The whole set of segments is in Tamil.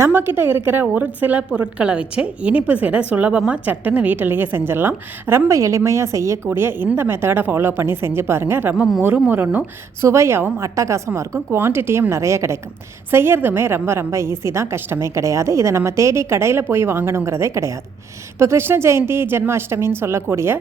நம்மக்கிட்ட இருக்கிற ஒரு சில பொருட்களை வச்சு இனிப்பு சீடை சுலபமாக சட்டுன்னு வீட்டிலேயே செஞ்சிடலாம். ரொம்ப எளிமையாக செய்யக்கூடிய இந்த மெத்தடை ஃபாலோ பண்ணி செஞ்சு பாருங்கள் ரொம்ப முறுமுறுன்னும் சுவையாகவும் அட்டகாசமாக இருக்கும். குவான்டிட்டியும் நிறைய கிடைக்கும். செய்யறதுமே ரொம்ப ரொம்ப ஈஸி தான். கஷ்டமே கிடையாது. இதை நம்ம தேடி கடையில் போய் வாங்கணுங்கிறதே கிடையாது. இப்போ கிருஷ்ண ஜெயந்தி ஜென்மாஷ்டமின்னு சொல்லக்கூடிய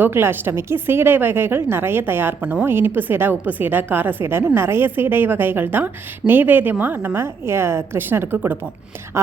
கோகுலாஷ்டமிக்கு சீடை வகைகள் நிறைய தயார் பண்ணுவோம். இனிப்பு சீடை உப்பு சீடை கார சீடைன்னு நிறைய சீடை வகைகள் தான். நெய்வேத்தியமாக நம்ம கிருஷ்ணருக்கு கொடுப்போம்.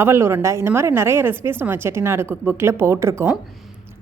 அவல் உருண்டை இந்த மாதிரி நிறைய ரெசிபிஸ் நம்ம செட்டிநாடு குக் புக்கில் போட்டிருக்கோம்.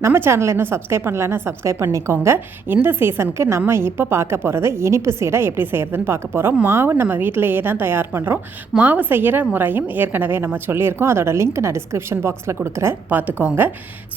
நம்ம சேனலை இன்னும் சப்ஸ்கிரைப் பண்ணலன்னா சப்ஸ்கிரைப் பண்ணிக்கோங்க. இந்த சீசனுக்கு நம்ம இப்போ பார்க்க போகிறது இனிப்பு சீடை எப்படி செய்கிறதுன்னு பார்க்க போகிறோம் மாவு நம்ம வீட்டிலேயே தான் தயார் பண்ணுறோம் மாவு செய்கிற முறையும் ஏற்கனவே நம்ம சொல்லியிருக்கோம். அதோட லிங்க் நான் டிஸ்கிரிப்ஷன் பாக்ஸில் கொடுக்குறேன். பார்த்துக்கோங்க.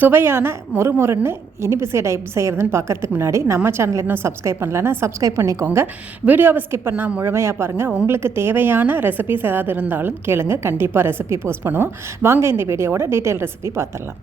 சுவையான முறுமுறுன்னு இனிப்பு சீடை எப்படி செய்கிறதுன்னு பார்க்கறதுக்கு முன்னாடி நம்ம சேனல் இன்னும் சப்ஸ்கிரைப் பண்ணலன்னா சப்ஸ்கிரைப் பண்ணிக்கோங்க. வீடியோவை ஸ்கிப் பண்ணால் முழுமையாக பாருங்கள் உங்களுக்கு தேவையான ரெசிபிஸ் ஏதாவது இருந்தாலும் கேளுங்க. கண்டிப்பாக ரெசிபி போஸ்ட் பண்ணுவோம். வாங்க இந்த வீடியோவோட டீட்டெயில் ரெசிபி பார்த்துடலாம்.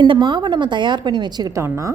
இந்த மாவை நம்ம தயார் பண்ணி வச்சுக்கிட்டோம்னா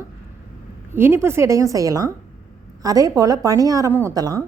இனிப்பு சீடையும் செய்யலாம். அதே போல் பணியாரமும் ஊற்றலாம்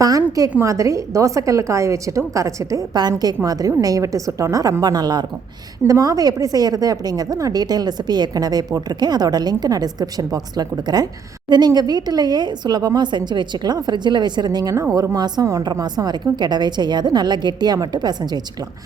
பேன் கேக் மாதிரி தோசைக்கல் காய வச்சுட்டும் கரைச்சிட்டு பேன் கேக் மாதிரியும் நெய் விட்டு சுட்டோன்னா ரொம்ப நல்லாயிருக்கும். இந்த மாவை எப்படி செய்கிறது அப்படிங்கிறத நான் டீட்டெயில் ரெசிபி ஏற்கனவே போட்டிருக்கேன். அதோட லிங்க் நான் டிஸ்கிரிப்ஷன் பாக்ஸில் கொடுக்குறேன். இது நீங்கள் வீட்டிலேயே சுலபமாக செஞ்சு வச்சுக்கலாம். ஃப்ரிட்ஜில் வச்சுருந்தீங்கன்னா ஒரு மாதம் ஒன்றரை மாதம் வரைக்கும் கெடவே செய்யாது. நல்லா கெட்டியாக மட்டும் பிசைஞ்சு வச்சுக்கலாம்.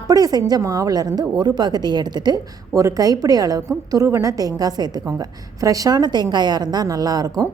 அப்படி செஞ்ச மாவுலேருந்து ஒரு பகுதியை எடுத்துகிட்டு ஒரு கைப்பிடி அளவுக்கும் துருவன தேங்காய் சேர்த்துக்கோங்க. ஃப்ரெஷ்ஷான தேங்காயாக இருந்தால் நல்லாயிருக்கும்.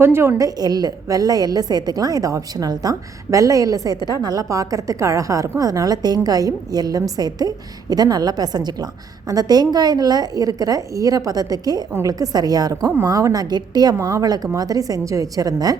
கொஞ்சோண்டு எள்ளு வெள்ளை எள்ளு சேர்த்துக்கலாம். இது ஆப்ஷனல் தான். வெள்ளை எள்ளு சேர்த்துட்டா நல்லா பார்க்குறதுக்கு அழகாக இருக்கும். அதனால் தேங்காயும் எள்ளும் சேர்த்து இதை நல்லா பிசைஞ்சிக்கலாம். அந்த தேங்காயில் இருக்கிற ஈரப்பதத்துக்கே உங்களுக்கு சரியாக இருக்கும். மாவு நான் கெட்டியாக மாவிளக்கு மாதிரி செஞ்சு வச்சுருந்தேன்.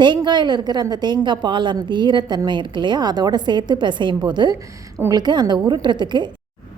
தேங்காயில் இருக்கிற அந்த தேங்காய் பால் அந்த ஈரத்தன்மை இருக்கு இல்லையா? அதோடு சேர்த்து பிசையும் போது உங்களுக்கு அந்த உருட்டுறதுக்கு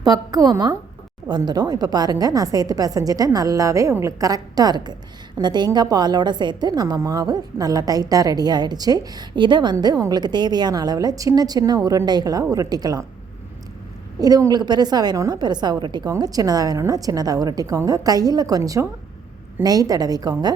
பக்குவமாக வந்துடும். இப்போ பாருங்கள் நான் சேர்த்து பிசைஞ்சிட்டேன். நல்லாவே உங்களுக்கு கரெக்டாக இருக்குது அந்த தேங்காய் பாலோடு சேர்த்து நம்ம மாவு நல்லா டைட்டாக ரெடி ஆகிடுச்சு இதை வந்து உங்களுக்கு தேவையான அளவில் சின்ன சின்ன உருண்டைகளாக உருட்டிக்கலாம். இது உங்களுக்கு பெருசாக வேணும்னா பெருசாக உருட்டிக்கோங்க. சின்னதாக வேணும்னா சின்னதாக உருட்டிக்கோங்க. கையில் கொஞ்சம் நெய் தடவிக்கோங்க.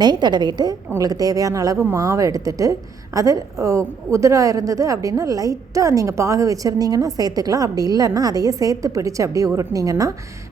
நெய் தடவிட்டு உங்களுக்கு தேவையான அளவு மாவை எடுத்துகிட்டு அது உதிராக இருந்தது அப்படின்னா லைட்டாக நீங்கள் பாகு வச்சுருந்தீங்கன்னா சேர்த்துக்கலாம். அப்படி இல்லைன்னா அதையே சேர்த்து பிடிச்சு அப்படியே உருட்டினீங்கன்னா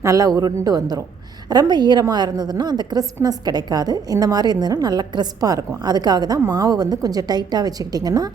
நல்லா உருண்டு வந்துடும் ரொம்ப ஈரமாக இருந்ததுன்னா அந்த கிறிஸ்ப்னஸ் கிடைக்காது. இந்த மாதிரி இருந்ததுன்னா நல்லா கிறிஸ்பாக இருக்கும். அதுக்காக தான் மாவு வந்து கொஞ்சம் டைட்டாக வச்சுக்கிட்டிங்கன்னா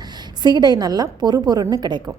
சீடை நல்லா பொறு பொறுன்னு கிடைக்கும்.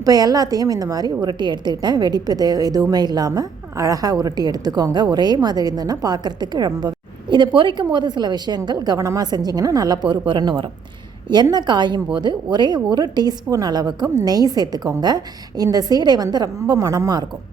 இப்போ எல்லாத்தையும் இந்த மாதிரி உருட்டி எடுத்துக்கிட்டேன். வெடிப்பு எதுவுமே இல்லாமல் அழகாக உருட்டி எடுத்துக்கோங்க. ஒரே மாதிரி இருந்ததுன்னா பார்க்குறதுக்கு ரொம்ப இதை பொரிக்கும் போது சில விஷயங்கள் கவனமாக செஞ்சிங்கன்னா நல்லா பொறு பொறுன்னு வரும். எண்ணெய் காயும் போது ஒரே ஒரு டீஸ்பூன் அளவுக்கும் நெய் சேர்த்துக்கோங்க. இந்த சீடை வந்து ரொம்ப மணமாக இருக்கும்.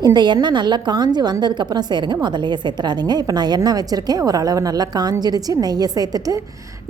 இந்த எண்ணெய் நல்லா காஞ்சி வந்ததுக்கப்புறம் சேருங்க. முதலையே சேர்த்துறாதீங்க. இப்போ நான் எண்ணெய் வச்சுருக்கேன். ஒரு அளவு நல்லா காஞ்சிடுச்சு நெய்யை சேர்த்துட்டு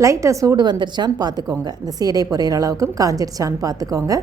லைட்டாக சூடு வந்துருச்சான்னு பார்த்துக்கோங்க. இந்த சீடை பொரியிற அளவுக்கும் காஞ்சிருச்சான்னு பார்த்துக்கோங்க.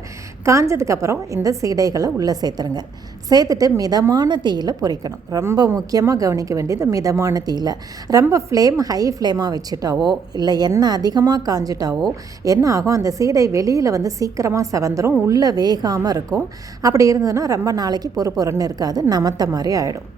காஞ்சதுக்கப்புறம் இந்த சீடைகளை உள்ளே சேர்த்துருங்க. சேர்த்துட்டு மிதமான தீயில் பொரிக்கணும். ரொம்ப முக்கியமாக கவனிக்க வேண்டியது மிதமான தீயில். ரொம்ப ஃப்ளேம் ஹை ஃப்ளேமாக வச்சுட்டாவோ இல்லை எண்ணெய் அதிகமாக காஞ்சிட்டாவோ என்ன ஆகும்? அந்த சீடை வெளியில் வந்து சீக்கிரமாக செவந்துடும் உள்ளே வேகாமல் இருக்கும். அப்படி இருந்ததுன்னா ரொம்ப நாளைக்கு பொறு பொறுன்னு இருக்காது. நமத்த மாதிரி ஆகிடும்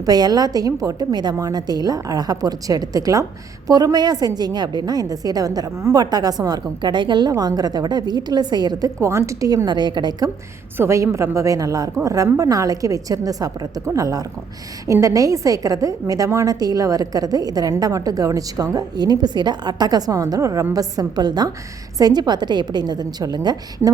இப்போ எல்லாத்தையும் போட்டு மிதமான தீயில் அழகாக பொறிச்சு எடுத்துக்கலாம். பொறுமையாக செஞ்சீங்க அப்படின்னா இந்த சீடை வந்து ரொம்ப அட்டகாசமாக இருக்கும். கடைகளில் வாங்குறத விட வீட்டில் செய்கிறது குவான்டிட்டியும் நிறைய கிடைக்கும். சுவையும் ரொம்பவே நல்லாயிருக்கும் ரொம்ப நாளைக்கு வச்சுருந்து சாப்பிட்றதுக்கும் நல்லாயிருக்கும் இந்த நெய் சேர்க்குறது மிதமான தீயில் வறுக்கிறது இது ரெண்டை மட்டும் கவனிச்சுக்கோங்க. இனிப்பு சீடை அட்டகாசமாக வந்துடும். ரொம்ப சிம்பிள் தான். செஞ்சு பார்த்துட்டு எப்படி இருந்ததுன்னு சொல்லுங்கள் இந்த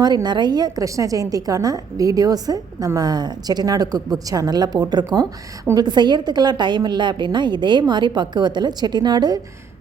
மாதிரி நிறைய கிருஷ்ண ஜெயந்திக்கான வீடியோஸு நம்ம செட்டிநாடு குக் புக் சேனலில் போட்டிருக்கோம். உங்களுக்கு செய்யறதுக்கெல்லாம் டைம் இல்லை அப்படின்னா இதே மாதிரி பக்குவத்தில் செட்டிநாடு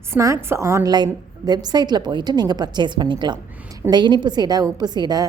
ஸ்நாக்ஸ் ஆன்லைன் வெப்சைட்டில் போயிட்டு நீங்கள் பர்ச்சேஸ் பண்ணிக்கலாம். இந்த இனிப்பு சீடை உப்பு சீடை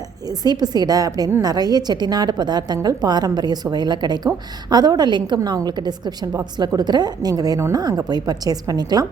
சீப்பு சீடை அப்படின்னு நிறைய செட்டிநாடு பதார்த்தங்கள் பாரம்பரிய சுவையில் கிடைக்கும். அதோட லிங்க்கும் நான் உங்களுக்கு டிஸ்கிரிப்ஷன் பாக்ஸில் கொடுக்குறேன். நீங்கள் வேணும்னா அங்கே போய் பர்ச்சேஸ் பண்ணிக்கலாம்.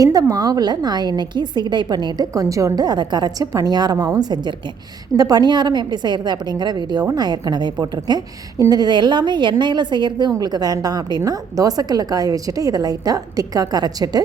இந்த மாவில் நான் இன்றைக்கி சீடை பண்ணிவிட்டு கொஞ்சோண்டு அதை கரைச்சி பணியாரமாகவும் செஞ்சுருக்கேன். இந்த பணியாரம் எப்படி செய்கிறது அப்படிங்கிற வீடியோவும் நான் ஏற்கனவே போட்டிருக்கேன். இந்த இது எல்லாமே எண்ணெயில் செய்கிறது உங்களுக்கு வேண்டாம் அப்படின்னா தோசைக்கல்ல காய வச்சுட்டு இதை லைட்டாக திக்காக கரைச்சிட்டு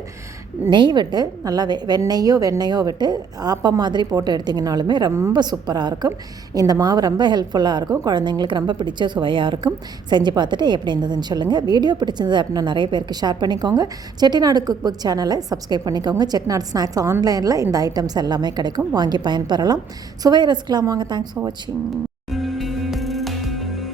நெய் விட்டு நல்லா வெ வெண்ணெய்யோ வெண்ணெயோ விட்டு ஆப்பம் மாதிரி போட்டு எடுத்திங்கனாலுமே ரொம்ப சூப்பராக இருக்கும். இந்த மாவு ரொம்ப ஹெல்ப்ஃபுல்லாக இருக்கும். குழந்தைங்களுக்கு ரொம்ப பிடிச்ச சுவையாக இருக்கும். செஞ்சு பார்த்துட்டு எப்படி இருந்ததுன்னு சொல்லுங்கள் வீடியோ பிடிச்சிருந்தது அப்படின்னா நிறைய பேருக்கு ஷேர் பண்ணிக்கோங்க. செட்டிநாடு குக் புக் சேனலை சப்ஸ்கிரைப் பண்ணிக்கோங்க. செட்டிநாடு ஸ்நாக்ஸ் ஆன்லைனில் இந்த ஐட்டம்ஸ் எல்லாமே கிடைக்கும். வாங்கி பயன்பெறலாம். சுவை ரசிக்கலாம். வாங்க தேங்க்ஸ் ஃபார் வாட்சிங்